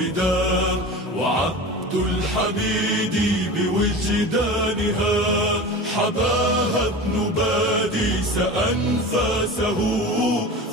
فداء وعبد الحميد بوجدانها. حباها ابن باديس أنفاسه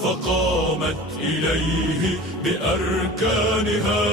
فقامت إليه بأركانها.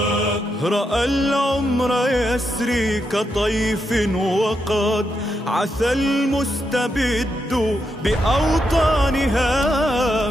رأى العمر يسري كطيف وقد عثى المستبد بأوطانها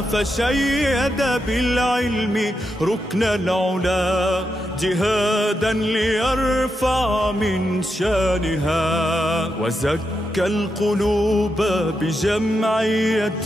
فشيد بالعلم ركن العلا جهادا ليرفع من شانها وزكى القلوب بجمعية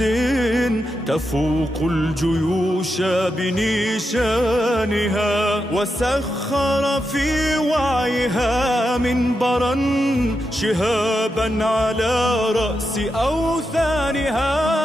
تفوق الجيوش بنيشانها وسخر في وعيها منبرا شهابا على رأس أوثانها.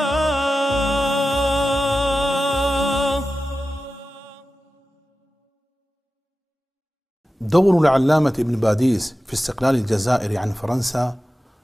دور العلامة ابن باديس في استقلال الجزائر عن فرنسا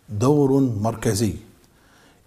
دور مركزي.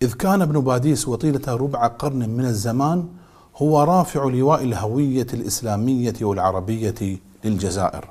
إذ كان ابن باديس وطيلة ربع قرن من الزمان هو رافع لواء الهوية الإسلامية والعربية للجزائر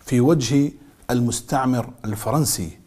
في وجه المستعمر الفرنسي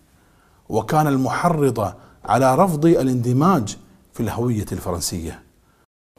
وكان المحرض على رفض الاندماج في الهوية الفرنسية.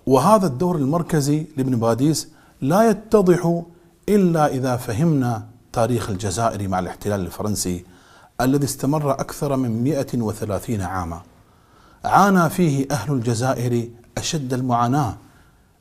وهذا الدور المركزي لابن باديس لا يتضح إلا إذا فهمنا تاريخ الجزائر مع الاحتلال الفرنسي الذي استمر أكثر من 130 عاما. عانى فيه أهل الجزائر أشد المعاناة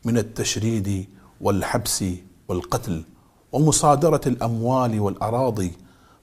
من التشريد والحبس والقتل ومصادرة الأموال والأراضي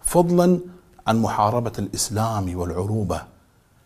فضلا عن محاربة الإسلام والعروبة.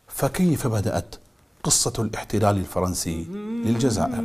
فكيف بدأت قصة الاحتلال الفرنسي للجزائر؟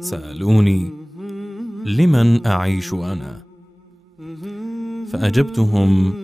سألوني لمن أعيش أنا؟ فأجبتهم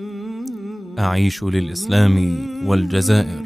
أعيش للإسلام والجزائر.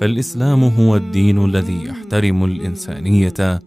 فالإسلام هو الدين الذي يحترم الإنسانية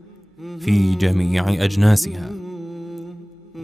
في جميع أجناسها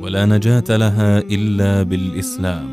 ولا نجاة لها إلا بالإسلام.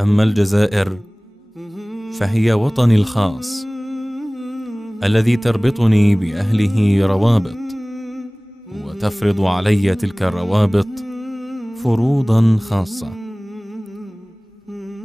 أما الجزائر فهي وطني الخاص الذي تربطني بأهله روابط وتفرض علي تلك الروابط فروضا خاصة.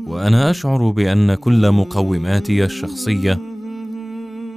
وأنا أشعر بأن كل مقوماتي الشخصية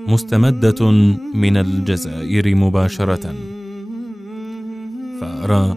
مستمدة من الجزائر مباشرة. فأرى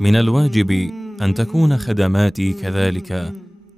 من الواجب أن تكون خدماتي كذلك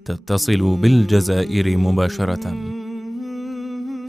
تتصل بالجزائر مباشرة.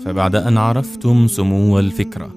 فبعد أن عرفتم سمو الفكرة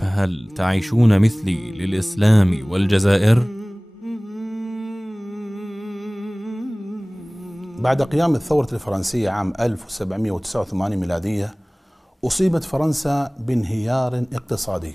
فهل تعيشون مثلي للإسلام والجزائر؟ بعد قيام الثورة الفرنسية عام 1789 ميلادية أصيبت فرنسا بانهيار اقتصادي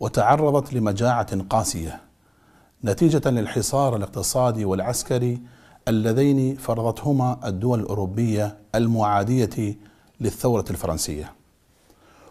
وتعرضت لمجاعة قاسية نتيجة للحصار الاقتصادي والعسكري اللذين فرضتهما الدول الأوروبية المعادية للثورة الفرنسية.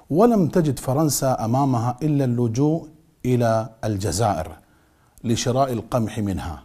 ولم تجد فرنسا أمامها إلا اللجوء إلى الجزائر لشراء القمح منها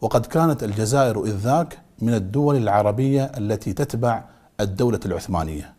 وقد كانت الجزائر إذ ذاك من الدول العربية التي تتبع الدولة العثمانية.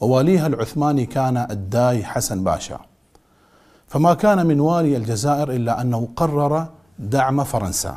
وواليها العثماني كان الداي حسن باشا. فما كان من والي الجزائر إلا أنه قرر دعم فرنسا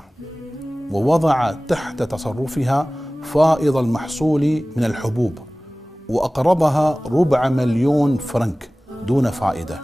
ووضع تحت تصرفها فائض المحصول من الحبوب وأقرضها ربع مليون فرنك دون فائدة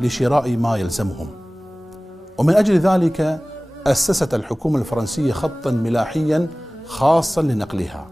لشراء ما يلزمهم. ومن أجل ذلك أسست الحكومة الفرنسية خطا ملاحيا خاصا لنقلها.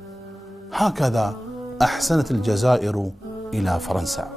هكذا أحسنت الجزائر إلى فرنسا.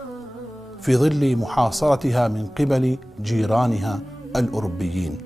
في ظل محاصرتها من قبل جيرانها الأوروبيين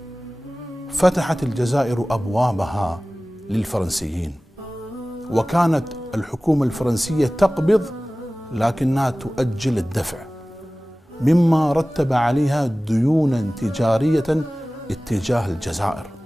فتحت الجزائر أبوابها للفرنسيين. وكانت الحكومة الفرنسية تقبض لكنها تؤجل الدفع مما رتب عليها ديونا تجارية اتجاه الجزائر.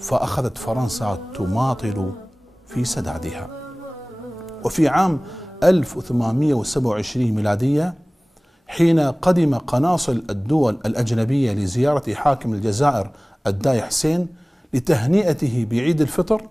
فأخذت فرنسا تماطل في سدادها. وفي عام 1827 ميلادية حين قدم قناصل الدول الأجنبية لزيارة حاكم الجزائر الداي حسين لتهنئته بعيد الفطر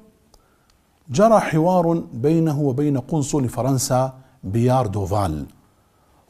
جرى حوار بينه وبين قنصل فرنسا بيار دوفال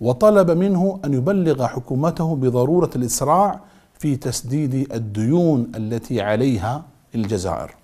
وطلب منه أن يبلغ حكومته بضرورة الإسراع في تسديد الديون التي عليها الجزائر.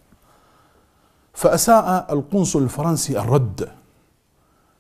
فأساء القنصل الفرنسي الرد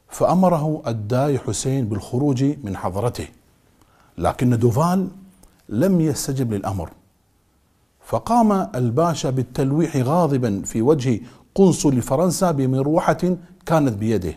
فأمره الداي حسين بالخروج من حضرته. لكن دوفال لم يستجب للأمر فقام الباشا بالتلويح غاضبا في وجه قنصل فرنسا بمروحه كانت بيده.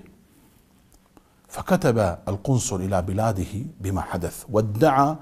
فكتب القنصل إلى بلاده بما حدث وادعى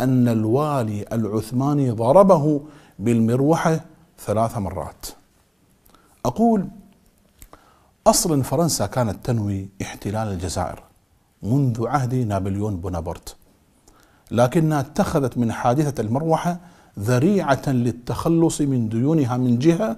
أن الوالي العثماني ضربه بالمروحة ثلاث مرات. أقول أصلا فرنسا كانت تنوي احتلال الجزائر منذ عهد نابليون بونابرت لكنها اتخذت من حادثة المروحة ذريعة للتخلص من ديونها من جهة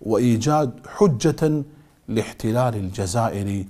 وإيجاد حجة لاحتلال الجزائر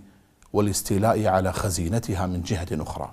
والاستيلاء على خزينتها من جهة أخرى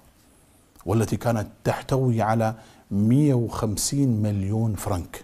والتي كانت تحتوي على 150 مليون فرنك.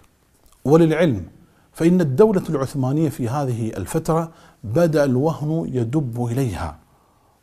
وللعلم فإن الدولة العثمانية في هذه الفترة بدأ الوهن يدب إليها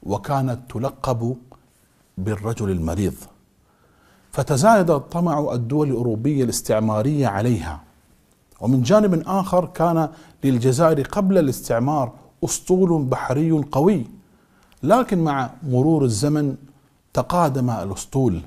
وكانت تلقب بالرجل المريض. فتزايد طمع الدول الأوروبية الاستعمارية عليها. ومن جانب آخر كان للجزائر قبل الاستعمار أسطول بحري قوي. لكن مع مرور الزمن تقادم الأسطول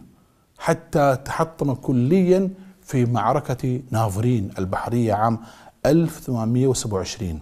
حتى تحطم كليا في معركة نافرين البحرية عام 1827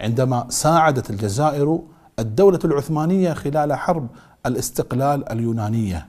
عندما ساعدت الجزائر الدولة العثمانية خلال حرب الاستقلال اليونانية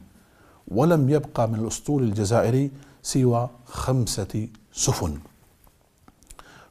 ولم يبقى من الأسطول الجزائري سوى خمسة سفن.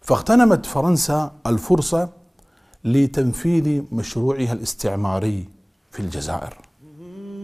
فاغتنمت فرنسا الفرصة لتنفيذ مشروعها الاستعماري في الجزائر.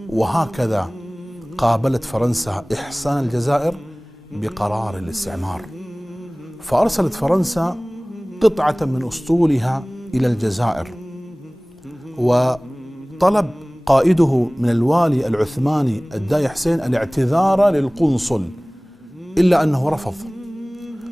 وهكذا قابلت فرنسا إحسان الجزائر بقرار الاستعمار. فأرسلت فرنسا قطعة من أسطولها إلى الجزائر وطلب قائده من الوالي العثماني الداي حسين الاعتذار للقنصل إلا أنه رفض.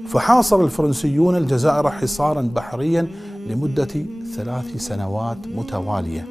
فحاصر الفرنسيون الجزائر حصارا بحريا لمدة ثلاث سنوات متوالية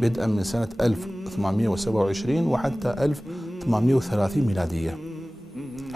بدءا من سنة 1827 وحتى 1830 ميلادية.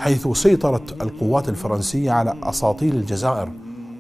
حيث سيطرت القوات الفرنسية على أساطيل الجزائر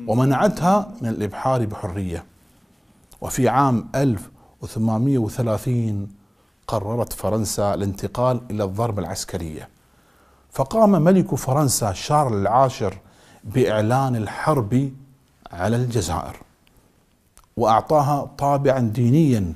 ومنعتها من الإبحار بحرية. وفي عام 1830 قررت فرنسا الانتقال إلى الضرب العسكرية فقام ملك فرنسا شارل العاشر بإعلان الحرب على الجزائر وأعطاها طابعا دينيا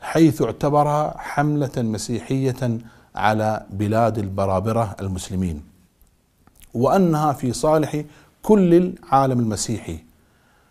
حيث اعتبرها حملة مسيحية على بلاد البرابرة المسلمين وأنها في صالح كل العالم المسيحي.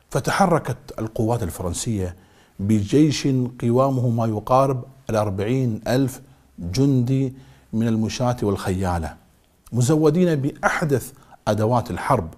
فتحركت القوات الفرنسية بجيش قوامه ما يقارب الأربعين ألف جندي من المشاة والخيالة مزودين بأحدث أدوات الحرب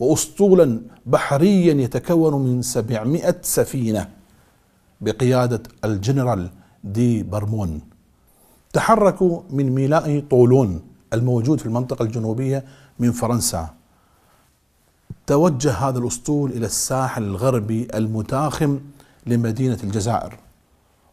وأسطولا بحريا يتكون من سبعمائة سفينة بقيادة الجنرال دي برمون. تحركوا من ميناء طولون الموجود في المنطقة الجنوبية من فرنسا. توجه هذا الأسطول إلى الساحل الغربي المتاخم لمدينة الجزائر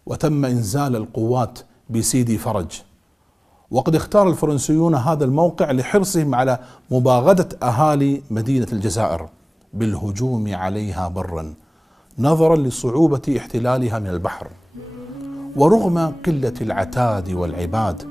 وتم إنزال القوات بسيدي فرج. وقد اختار الفرنسيون هذا الموقع لحرصهم على مباغتة أهالي مدينة الجزائر بالهجوم عليها برا نظرا لصعوبة احتلالها من البحر. ورغم قلة العتاد والعباد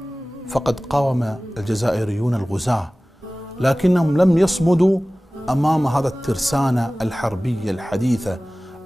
فقد قاوم الجزائريون الغزاة لكنهم لم يصمدوا أمام هذا الترسانه الحربيه الحديثه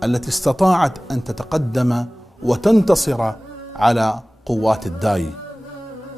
التي استطاعت أن تتقدم وتنتصر على قوات الداي.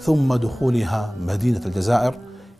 ثم دخولها مدينة الجزائر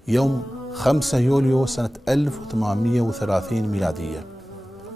يوم 5 يوليو سنة 1830 ميلادية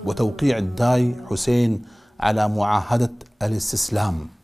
وتوقيع الداي حسين على معاهدة الاستسلام.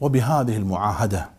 وبهذه المعاهدة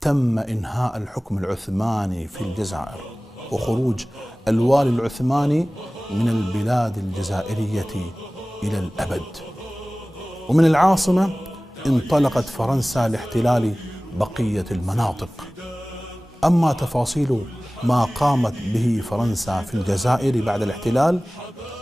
تم إنهاء الحكم العثماني في الجزائر وخروج الوالي العثماني من البلاد الجزائرية إلى الأبد. ومن العاصمة انطلقت فرنسا لاحتلال بقية المناطق. أما تفاصيل ما قامت به فرنسا في الجزائر بعد الاحتلال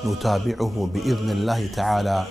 نتابعه بإذن الله تعالى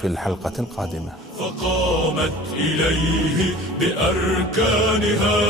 في الحلقة القادمة. فقامت إليه بأركانها.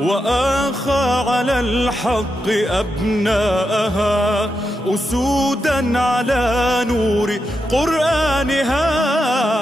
وآخى على الحق أبناءها أسودا على نور قرآنها.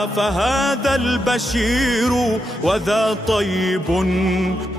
فهذا البشير وذا طيب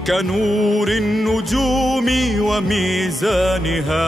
كنور النجوم وميزانها.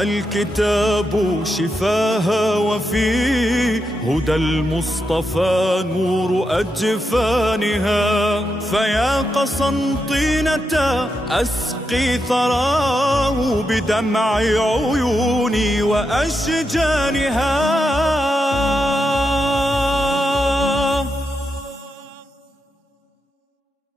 الكتاب شفاها وفي هدى المصطفى نور أجفانها. فيا قسنطينة أسقي ثراه بدمع عيوني وأشجانها.